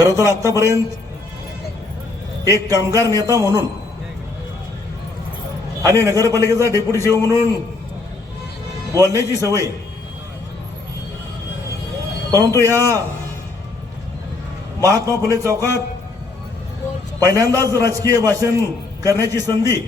खरं तर आतापर्यंत एक कामगार नेता म्हणून आणि नगरपालिकेचा डेप्युटी सेवा म्हणून बोलण्याची सवय. परंतु या महात्मा फुले चौकात पहिल्यांदाच राजकीय भाषण करण्याची संधी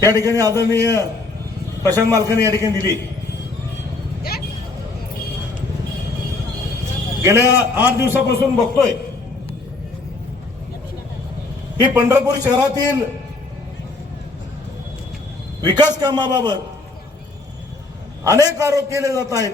त्या ठिकाणी आदरणीय प्रशांत मालकाने या ठिकाणी दिली. गेल्या आठ दिवसापासून बघतोय. की पंढरपूर शहरातील विकास कामाबाबत अनेक आरोप केले जात आहेत.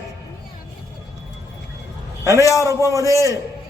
आणि या आरोपामध्ये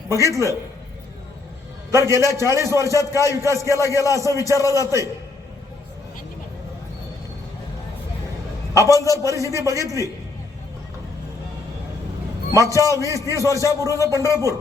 बघितलं तर गेल्या चाळीस वर्षात काय विकास केला गेला असं विचारलं जातंय. आपण जर परिस्थिती बघितली मागच्या वीस तीस वर्षापूर्वीचं पंढरपूर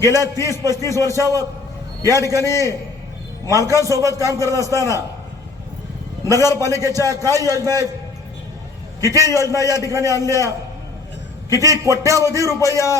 गेल्या तीस पस्तीस वर्षावर या ठिकाणी मालकांसोबत काम करत असताना नगरपालिकेच्या काय योजना आहेत. किती योजना या ठिकाणी आणल्या? किती कोट्यावधी रुपये या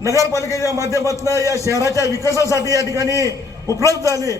नगरपालिकेच्या माध्यमातून या शहराच्या विकासासाठी या ठिकाणी उपलब्ध झाले?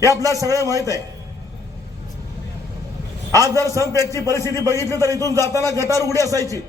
हे आपल्याला सगळ्या माहीत आहे. आज जर संपेठची परिस्थिती बघितली तर इथून जाताना गटार उघडी असायची.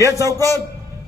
हे चौकात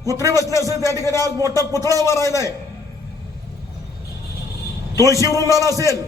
कुत्री बसले असेल त्या ठिकाणी आज मोठा पुतळा उभा राहिलाय तुळशी वृंदावन असेल.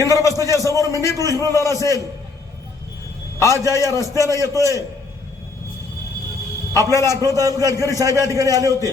इंद्रप्रस्थाच्या समोर मिनी तुळशी वृंदावन असेल. आज ज्या या रस्त्यानं येतोय आपल्याला आठवत गडकरी साहेब या ठिकाणी आले होते.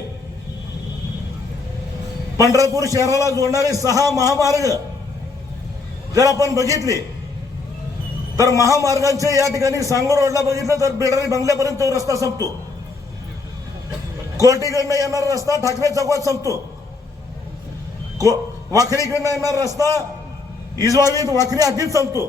पंढरपूर शहराला जोडणारे सहा महामार्ग जर आपण बघितले तर महामार्गांचे या ठिकाणी सांगोर रोडला बघितलं तर बेडारी बंगल्यापर्यंत तो रस्ता संपतो. कोर्टीकडनं येणारा रस्ता ठाकरे चौकात संपतो. को- वाखरीकडनं येणारा रस्ता इजवावीत वाखरी हातीत संपतो.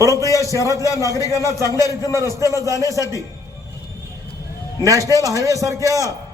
परंतु या शहरातल्या नागरिकांना चांगल्या रीतीनं रस्त्याला जाण्यासाठी नॅशनल हायवे सारख्या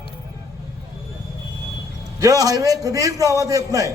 जे हायवे कधीच गावात येत नाही.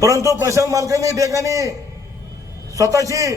परंतु प्रशांत मालकांनी ठिकाणी स्वतःची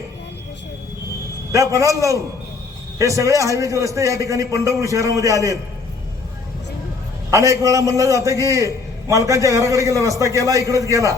त्या पणाला लावून हे सगळे हायवेचे रस्ते या ठिकाणी पंढरपूर शहरामध्ये आलेत. अनेक वेळा म्हणलं जातं की मालकांच्या घराकडे गेला रस्ता केला इकडेच गेला.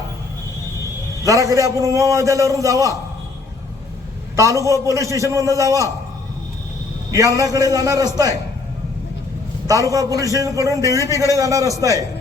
जरा कधी आपण उमा महाविद्यालयावरून जावा तालुका पोलीस स्टेशन मधनं जावा. यार्डाकडे जाणार रस्ता आहे. तालुका पोलीस स्टेशनकडून डीव्हीपी कडे जाणार रस्ता आहे.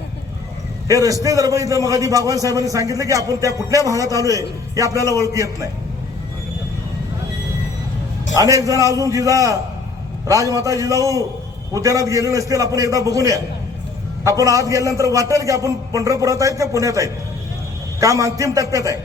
हे रस्ते जर बघितलं मग भगवान साहेबांनी सांगितलं की आपण त्या कुठल्या भागात आलोय हे आपल्याला ओळखी येत नाही. अनेक जण अजून जिजा राजमाता जिजाऊ उद्यानात गेले नसतील आपण एकदा बघून या. आपण आत गेल्यानंतर वाटेल की आपण पंढरपुरात आहेत का पुण्यात आहेत? काम अंतिम टप्प्यात आहे?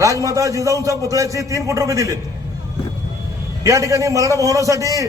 राजमाता जिजाऊंच्या पुतळ्याचे तीन कोटी रुपये दिलेत. या ठिकाणी मराठा भवनासाठी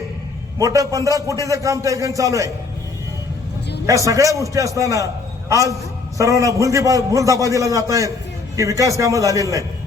मोठं पंधरा कोटीचं काम त्या ठिकाणी चालू आहे. या सगळ्या गोष्टी असताना आज सर्वांना भूल भूलथापा दिला जात आहेत की विकास कामं झालेली नाहीत.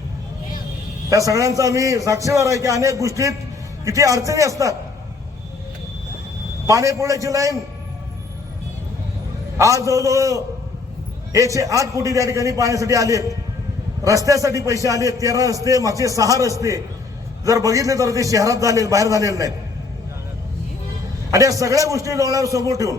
त्या सगळ्यांचा मी साक्षीदार आहे की अनेक गोष्टीत किती अडचणी असतात. पाणी पुण्याची लाईन आज जवळजवळ एकशे आठ कोटी त्या ठिकाणी पाण्यासाठी आलेत. रस्त्यासाठी पैसे आले तेरा रस्ते मागचे सहा रस्ते. जर बघितले तर ते शहरात झाले बाहेर झालेले नाहीत. आणि या सगळ्या गोष्टी डोळ्यावर समोर ठेवून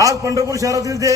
आज पंढरपूर शहरातील जे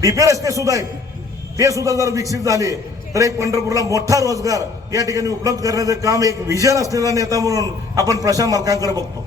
डीपी रस्ते सुद्धा आहेत ते सुद्धा जर विकसित झाले तर एक पंढरपूरला मोठा रोजगार या ठिकाणी उपलब्ध करण्याचं काम एक विजन असलेला नेता म्हणून आपण प्रशांत मालकांकडे बघतो.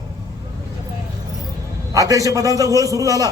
अध्यक्षपदांचा गोळ सुरू झाला.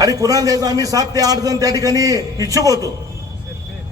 आणि कुणाला द्यायचा? आम्ही सात ते आठ जण त्या ठिकाणी इच्छुक होतो.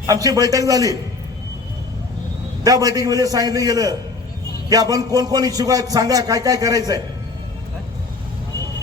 आमची बैठक झाली. त्या बैठकीमध्ये सांगितलं गेलं की आपण कोण कोण इच्छुक आहेत सांगा काय काय करायचंय.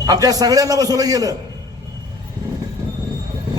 आमच्या सगळ्यांना बसवलं गेलं.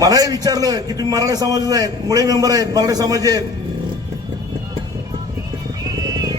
मलाही विचारलं की तुम्ही मराठा समाजाचा आहेत मुळे मेंबर आहेत मराठा समाज आहेत.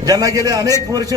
ज्यांना गेले अनेक वर्ष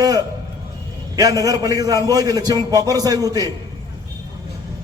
या नगरपालिकेचा अनुभव आहे ते लक्ष्मण पापर साहेब होते.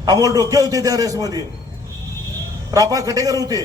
अमोल डोके होते त्या रेसमध्ये रापा कटेकर होते.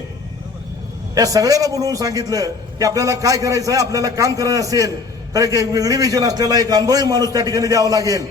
या सगळ्यांना बोलवून सांगितलं की आपल्याला काय करायचं आहे आपल्याला काम करायचं असेल तर एक वेगळी विजन असलेला एक अनुभवी माणूस त्या ठिकाणी द्यावा लागेल.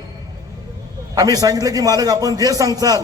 आम्ही सांगितलं की मालक आपण जे सांगचाल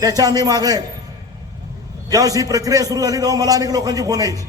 त्याच्या आम्ही माग आहे. ज्यावेळेस ही प्रक्रिया सुरू झाली तेव्हा मला अनेक लोकांची फोन यायची.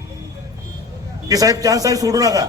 की साहेब चान्स आहे सोडू नका.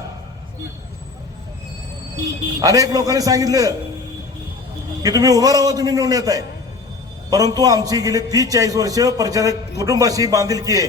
अनेक लोकांनी सांगितलं की तुम्ही उभा राहा तुम्ही निवडून येत आहे परंतु आमची गेली तीस चाळीस वर्ष प्रचारक कुटुंबाशी बांधिलकी आहे.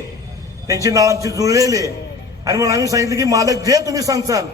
त्यांची नाळ आमची जुळलेली आहे. आणि म्हणून आम्ही सांगितलं की मालक जे तुम्ही सांगसाल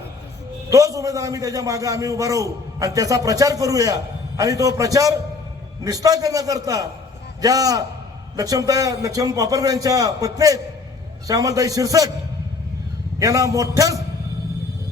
तोच उमेदवार आम्ही त्याच्यामागे आम्ही उभा राहू आणि त्याचा प्रचार करूया. आणि तो प्रचार निष्ठा करण्याकरता ज्या लक्ष्मता लक्ष्मण पापरकर यांच्या पत्नी आहेत श्यामलताई शिरसट यांना मोठ्याच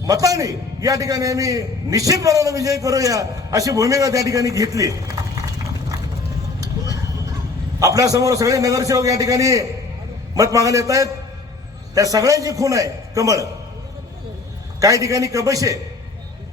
मताने या ठिकाणी आम्ही निश्चितपणाने विजय करूया अशी भूमिका त्या ठिकाणी घेतली. आपल्यासमोर सगळे नगरसेवक या ठिकाणी मत मागायला येत आहेत. त्या सगळ्यांची खून आहे कमळ. काही ठिकाणी कबशे.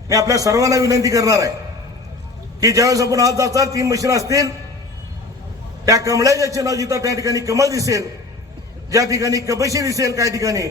मी आपल्या सर्वांना विनंती करणार आहे की ज्यावेळेस आपण आज जाचाल तीन मशीन असतील. त्या कमळाच्या चिन्हावर जिथं त्या ठिकाणी कमळ दिसेल ज्या ठिकाणी कबशी दिसेल काही ठिकाणी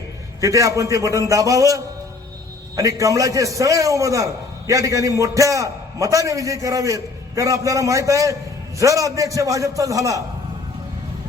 तिथे आपण ते बटन दाबावं आणि कमळाचे सगळे उमेदवार या ठिकाणी मोठ्या मताने विजय करावेत. कारण आपल्याला माहीत आहे जर अध्यक्ष भाजपचा झाला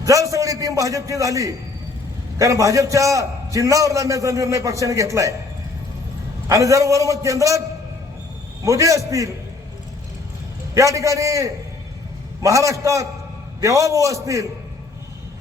जर सगळी टीम भाजपची झाली कारण भाजपच्या चिन्हावर लढण्याचा निर्णय पक्षाने घेतलाय. आणि जर वर मग केंद्रात मोदी असतील या ठिकाणी महाराष्ट्रात देवाभाऊ असतील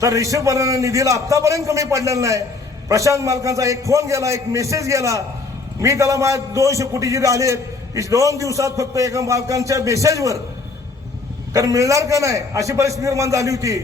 तर निश्चितपणाने निधीला आतापर्यंत कमी पडलेला नाही. प्रशांत मालकांचा एक फोन गेला एक मेसेज गेला. मी त्याला माझ्या दोनशे कोटी जी आले दोन दिवसात फक्त एका मालकांच्या मेसेजवर तर मिळणार का नाही? अशी परिस्थिती निर्माण झाली होती.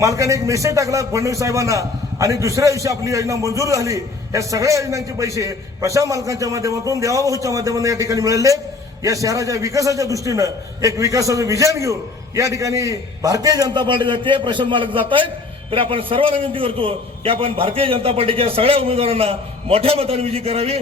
मालकाने एक मेसेज टाकला फडणवीस साहेबांना. आणि दुसऱ्या दिवशी आपली योजना मंजूर झाली. या सगळ्या योजनांचे पैसे प्रशांत मालकांच्या माध्यमातून देवाभाऊच्या माध्यमातून या ठिकाणी मिळाले. या शहराच्या विकासाच्या दृष्टीनं एक विकासाचं विजन घेऊन या ठिकाणी भारतीय जनता पार्टीचा ते प्रश्न मालक जात आहेत. तर आपण सर्वांना विनंती करतो की आपण भारतीय जनता पार्टीच्या सगळ्या उमेदवारांना मोठ्या मताने विजय करावी.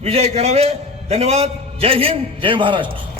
विजय करावे. धन्यवाद. जय हिंद. जय महाराष्ट्र.